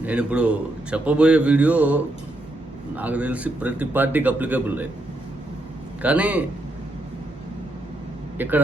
నేను ఇప్పుడు చెప్పబోయే వీడియో నాకు తెలిసి ప్రతి పార్టీకి అప్లికేబుల్ లేదు కానీ ఇక్కడ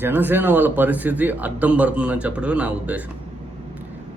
జనసేన వాళ్ళ పరిస్థితి అర్థం పడుతుందని చెప్పడమే నా ఉద్దేశం.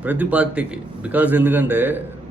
ప్రతి పార్టీకి బికాజ్ ఎందుకంటే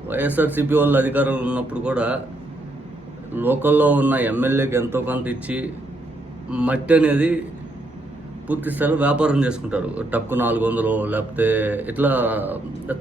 వైఎస్ఆర్సీపీ వాళ్ళు అధికారంలో ఉన్నప్పుడు కూడా లోకల్లో ఉన్న ఎమ్మెల్యేకి ఎంతో కొంత ఇచ్చి మట్టి అనేది పూర్తి స్థాయిలో వ్యాపారం చేసుకుంటారు. టక్కు నాలుగు వందలు లేకపోతే ఇట్లా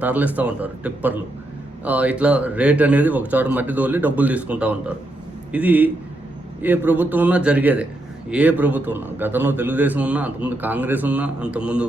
తరలిస్తూ ఉంటారు టిప్పర్లు. ఇట్లా రేట్ అనేది ఒక చోట మట్టి తోలి డబ్బులు తీసుకుంటూ ఉంటారు. ఇది ఏ ప్రభుత్వం ఉన్నా జరిగేదే. ఏ ప్రభుత్వం ఉన్నా గతంలో తెలుగుదేశం ఉన్నా అంతకుముందు కాంగ్రెస్ ఉన్నా అంతకుముందు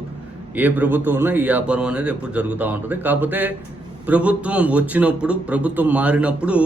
ఏ ప్రభుత్వం ఉన్నా ఈ వ్యాపారం అనేది ఎప్పుడు జరుగుతూ ఉంటుంది. కాకపోతే ప్రభుత్వం వచ్చినప్పుడు ప్రభుత్వం మారినప్పుడు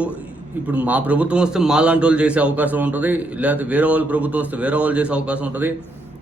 ఇప్పుడు మా ప్రభుత్వం వస్తే మా లాంటి వాళ్ళు చేసే అవకాశం ఉంటుంది లేకపోతే వేరే వాళ్ళ ప్రభుత్వం వస్తే వేరే వాళ్ళు చేసే అవకాశం ఉంటుంది.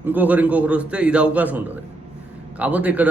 ఇంకొకరు ఇంకొకరు వస్తే ఇది అవకాశం ఉంటుంది. కాకపోతే ఇక్కడ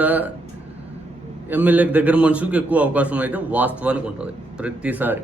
ఎమ్మెల్యేకి దగ్గర మనుషులకు ఎక్కువ అవకాశం అయితే వాస్తవానికి ఉంటుంది ప్రతిసారి.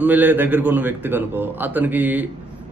ఎమ్మెల్యే దగ్గరకు ఉన్న వ్యక్తి కనుకో అతనికి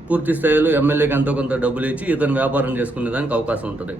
పూర్తి స్థాయిలో ఎమ్మెల్యేకి ఎంతో కొంత డబ్బులు ఇచ్చి ఇతను వ్యాపారం చేసుకునే దానికి అవకాశం ఉంటుంది.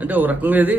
అంటే ఒక రకంగా ఇది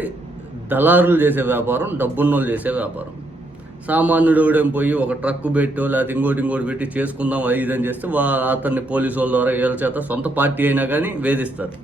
దళారులు చేసే వ్యాపారం డబ్బున్నోళ్ళు చేసే వ్యాపారం. సామాన్యుడు ఎవడేం పోయి ఒక ట్రక్ పెట్టో లేకపోతే ఇంకోటి ఇంకోటి పెట్టి చేసుకుందాం అది ఇదని చేస్తే వా అతన్ని పోలీసు వాళ్ళ ద్వారా ఏళ్ళ చేత సొంత పార్టీ అయినా కానీ వేధిస్తారు.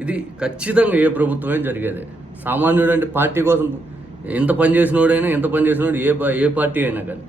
ఇది ఖచ్చితంగా ఏ ప్రభుత్వమైనా జరిగేదే. సామాన్యుడు అంటే పార్టీ కోసం ఎంత పని చేసినోడైనా ఎంత పని చేసినోడు ఏ ఏ పార్టీ అయినా కానీ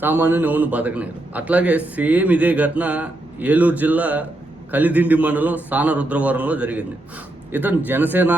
సామాన్యుని ఎవరు బతకలేరు అట్లాగే సేమ్ ఇదే ఘటన ఏలూరు జిల్లా కలిదిండి మండలం సాన రుద్రవరంలో జరిగింది. ఇతను జనసేన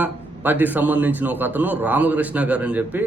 పార్టీకి సంబంధించిన ఒక అతను రామకృష్ణ గారు అని చెప్పి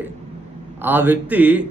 ఆ వ్యక్తి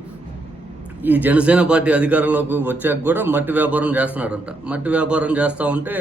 ఈ జనసేన పార్టీ అధికారంలోకి వచ్చాక కూడా మట్టి వ్యాపారం చేస్తున్నాడంట. మట్టి వ్యాపారం చేస్తూ ఉంటే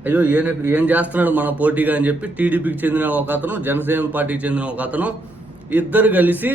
అయ్యో ఏం ఏం చేస్తున్నాడు మన పోటీగా అని చెప్పి టీడీపీకి చెందిన ఒక అతను జనసేన పార్టీకి చెందిన ఒక అతను ఇద్దరు కలిసి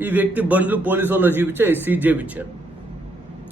ఈ వ్యక్తి బండ్లు పోలీసు వాళ్ళు చూపించి సీజ్ చేయించారు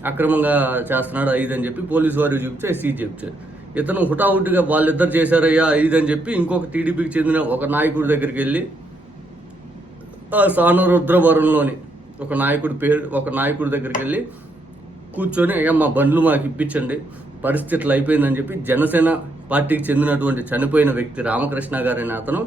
అక్రమంగా చేస్తున్నాడు ఇది అని చెప్పి పోలీసు వారు చూపించి సీజ్ చేయించారు ఇతను హుటాహుటిగా వాళ్ళిద్దరు చేశారయ్యా ఇది అని చెప్పి ఇంకొక టీడీపీకి చెందిన ఒక నాయకుడి దగ్గరికి వెళ్ళి ఆ రుద్రవరంలోని ఒక నాయకుడి పేరు ఒక నాయకుడి దగ్గరికి వెళ్ళి కూర్చొని అయ్యా మా బండ్లు మాకు ఇప్పించండి పరిస్థితి ఇట్లా అయిపోయిందని చెప్పి జనసేన పార్టీకి చెందినటువంటి చనిపోయిన వ్యక్తి రామకృష్ణ గారైన అతను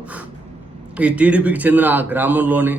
ఈ టీడీపీకి చెందిన ఆ గ్రామంలోని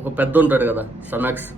ఒక పెద్ద ఉంటాడు కదా సమక్స్.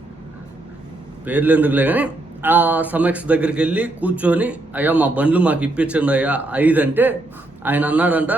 పేర్లు ఎందుకులే కానీ ఆ సమక్స్ దగ్గరికి వెళ్ళి కూర్చొని అయ్యా మా బండ్లు మాకు ఇప్పించండి అయ్యా ఐదంటే ఆయన అన్నాడంట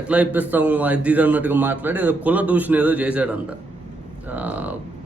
ఎట్లా ఇప్పిస్తాము అది ఇది అన్నట్టుగా మాట్లాడి ఏదో కుల దూషణ ఏదో చేశాడంట.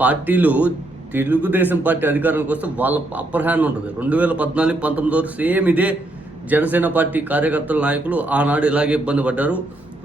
పార్టీలు తెలుగుదేశం పార్టీ అధికారంలోకి వస్తే వాళ్ళ అప్పర్ హ్యాండ్ ఉంటుంది. రెండు వేల పద్నాలుగు పంతొమ్మిది వరకు సేమ్ ఇదే జనసేన పార్టీ కార్యకర్తల నాయకులు ఆనాడు ఇలాగే ఇబ్బంది పడ్డారు.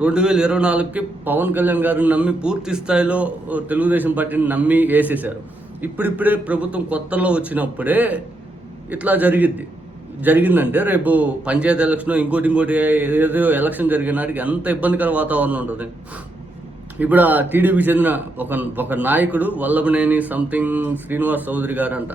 రెండు వేల ఇరవై నాలుగుకి పవన్ కళ్యాణ్ గారిని నమ్మి పూర్తి స్థాయిలో తెలుగుదేశం పార్టీని నమ్మి వేసేశారు. ఇప్పుడిప్పుడే ప్రభుత్వం కొత్తలో వచ్చినప్పుడే ఇట్లా జరిగిద్ది. జరిగిందంటే రేపు పంచాయతీ ఎలక్షన్ ఇంకోటి ఇంకోటి ఏదో ఎలక్షన్ జరిగిన నాటికి ఎంత ఇబ్బందికర వాతావరణం ఉంటుంది. ఇప్పుడు ఆ టీడీపీ చెందిన ఒక ఒక నాయకుడు వల్లభనేని సంథింగ్ శ్రీనివాస్ చౌదరి గారు అంట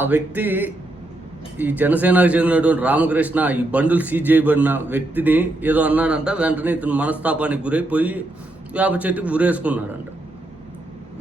ఆ వ్యక్తి ఈ జనసేనకు చెందినటువంటి రామకృష్ణ ఈ బండులు సీజ్ చేయబడిన వ్యక్తిని ఏదో అన్నాడంట. వెంటనే ఇతను మనస్తాపానికి గురైపోయి వేప చెట్టుకు ఉరేసుకున్నాడంట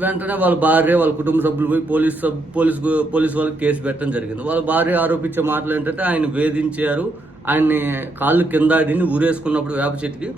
వెంటనే వాళ్ళ భార్య వాళ్ళ కుటుంబ సభ్యులు పోయి పోలీస్ సబ్ పోలీస్ పోలీస్ వాళ్ళకి కేసు పెట్టడం జరిగింది. వాళ్ళ భార్య ఆరోపించే మాటలు ఏంటంటే ఆయన వేధించారు. ఆయన్ని కాళ్ళు కింద ఆడిని ఊరేసుకున్నప్పుడు వేప చెట్టుకి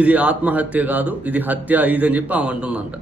ఇది ఆత్మహత్య కాదు ఇది హత్య ఇదని చెప్పి ఆమె అంటుందంట.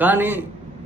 కానీ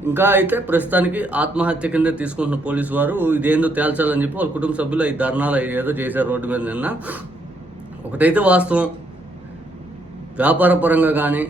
ఇంకా అయితే ప్రస్తుతానికి ఆత్మహత్య కింద తీసుకుంటున్న పోలీసు వారు ఇదేందో తేల్చాలని చెప్పి వాళ్ళ కుటుంబ సభ్యులు ఈ ధర్నాలు ఏదో చేశారు రోడ్డు మీద నిన్న. ఒకటైతే వాస్తవం. వ్యాపార పరంగా కానీ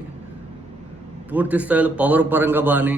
పూర్తి స్థాయిలో పవర్ పరంగా కానీ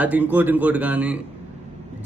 అది ఇంకోటి ఇంకోటి కానీ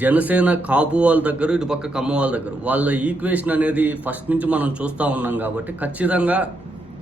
జనసేన కాపు వాళ్ళ దగ్గర ఇటు పక్క కమ్మ వాళ్ళ దగ్గర. వాళ్ళ ఈక్వేషన్ అనేది ఫస్ట్ నుంచి మనం చూస్తూ ఉన్నాం కాబట్టి ఖచ్చితంగా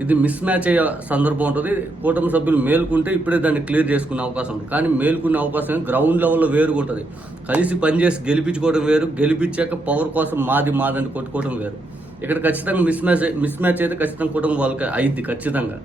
ఇది మిస్ మ్యాచ్ అయ్యే సందర్భం ఉంటుంది. కూటమి సభ్యులు మేలుకుంటే ఇప్పుడే దాన్ని క్లియర్ చేసుకునే అవకాశం ఉంటుంది. కానీ మేలుకునే అవకాశం గ్రౌండ్ లెవెల్లో వేరుగా ఉంటుంది. కలిసి పనిచేసి గెలిపించుకోవడం వేరు గెలిపించాక పవర్ కోసం మాది మాదని కొట్టుకోవడం వేరు. ఇక్కడ ఖచ్చితంగా మిస్ మ్యాచ్ మిస్ మ్యాచ్ అయితే ఖచ్చితంగా కూటమి వాళ్ళకి అయింది ఖచ్చితంగా.